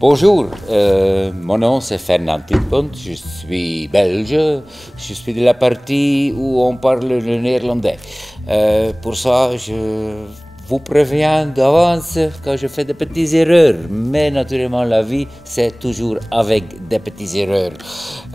Bonjour, euh, mon nom c'est Fernand Tilpont, je suis belge, je suis de la partie où on parle le néerlandais. Euh, pour ça, je vous préviens d'avance quand je fais des petites erreurs, mais naturellement la vie c'est toujours avec des petites erreurs.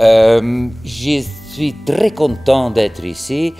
Euh, je suis très content d'être ici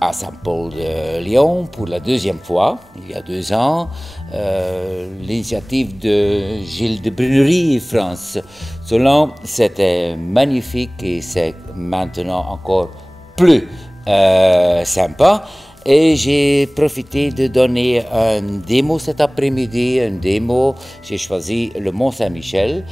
à Saint-Paul de Lyon pour la deuxième fois, il y a deux ans, euh, l'initiative de Gilles de Brunerie France. Selon, c'était magnifique et c'est maintenant encore plus euh, sympa. Et j'ai profité de donner un démo cet après-midi, un démo, j'ai choisi le Mont Saint-Michel,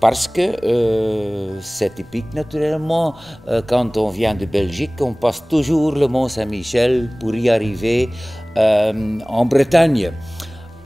parce que euh, c'est typique naturellement, euh, quand on vient de Belgique, on passe toujours le Mont Saint-Michel pour y arriver euh, en Bretagne.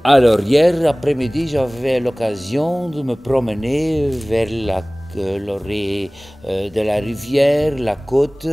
Alors hier après-midi, j'avais l'occasion de me promener vers la l'orée de la rivière, la côte,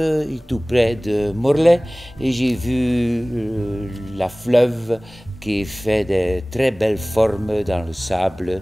tout près de Morlaix, et j'ai vu la fleuve qui fait de très belles formes dans le sable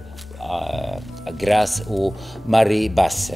grâce aux marées basses.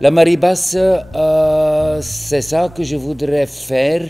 La marée basse, euh, c'est ça que je voudrais faire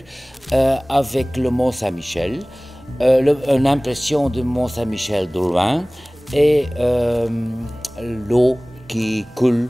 euh, avec le Mont Saint-Michel. Euh, une impression du Mont Saint-Michel de loin et l'eau qui coule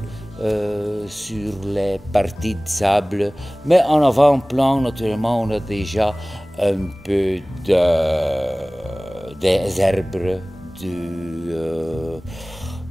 sur les parties de sable. Mais en avant-plan, naturellement, on a déjà un peu de, des herbes,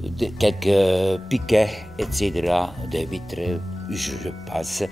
de quelques piquets, etc., des vitres, je passe.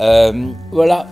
Euh, voilà,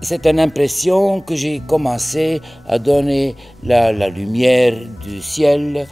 c'est une impression que j'ai commencé à donner la, la, lumière du ciel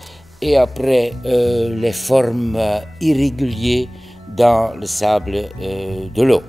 et après euh, les formes irrégulières dans le sable euh, de l'eau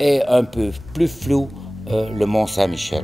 et un peu plus flou le Mont Saint-Michel.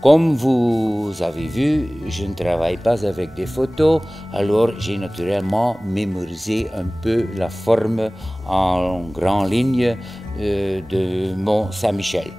Comme vous avez vu, je ne travaille pas avec des photos, alors j'ai naturellement mémorisé un peu la forme en grande ligne euh, de Mont Saint-Michel.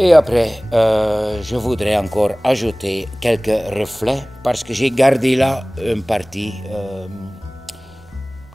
Et après, euh, je voudrais encore ajouter quelques reflets parce que j'ai gardé là une partie euh,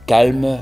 calme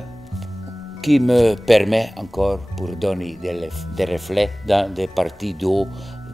qui me permet encore pour donner des, reflets dans des parties d'eau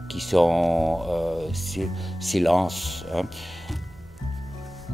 qui sont euh, silence. Hein.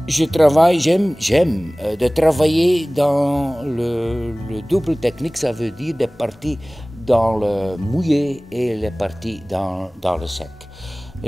Je travaille, j'aime, j'aime euh, de travailler dans le, double technique, ça veut dire des parties dans le mouillé et les parties dans, dans le sec.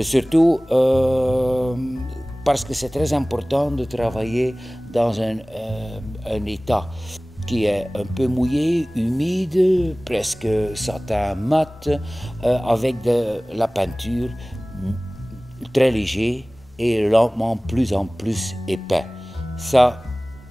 Surtout euh, parce que c'est très important de travailler dans un, un état qui est un peu mouillé, humide, presque satin mat, euh, avec de la peinture très léger et lentement plus en plus épais. Ça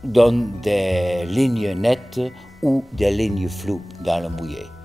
donne des lignes nettes ou des lignes floues dans le mouillé.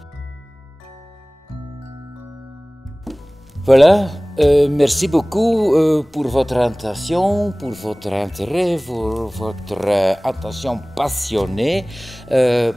Voilà, euh, merci beaucoup euh, pour votre attention, pour votre intérêt, pour votre euh, attention passionnée,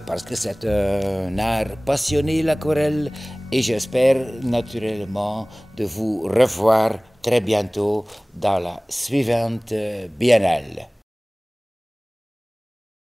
parce que c'est un art passionné, l'aquarelle, et j'espère naturellement de vous revoir très bientôt dans la suivante biennale.